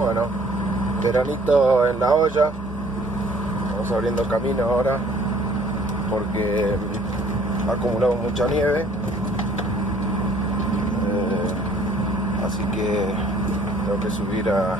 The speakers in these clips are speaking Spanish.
Bueno, veranito en la olla. Vamos abriendo camino ahora porque ha acumulado mucha nieve. Eh, así que tengo que subir a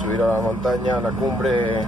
subir a la montaña, a la cumbre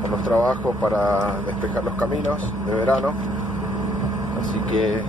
con los trabajos para despejar los caminos de verano. Así que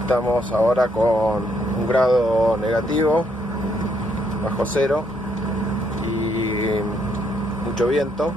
estamos ahora con un grado negativo, bajo cero y mucho viento.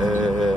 Eh,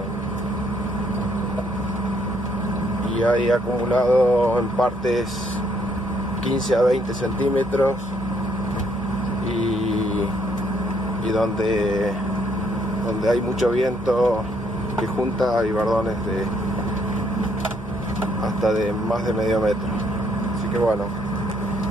y hay acumulado en partes 15 a 20 centímetros y, y donde, donde hay mucho viento que junta hay bardones de hasta de más de medio metro así que bueno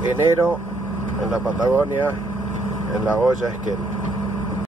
enero en la Patagonia en la olla Esquel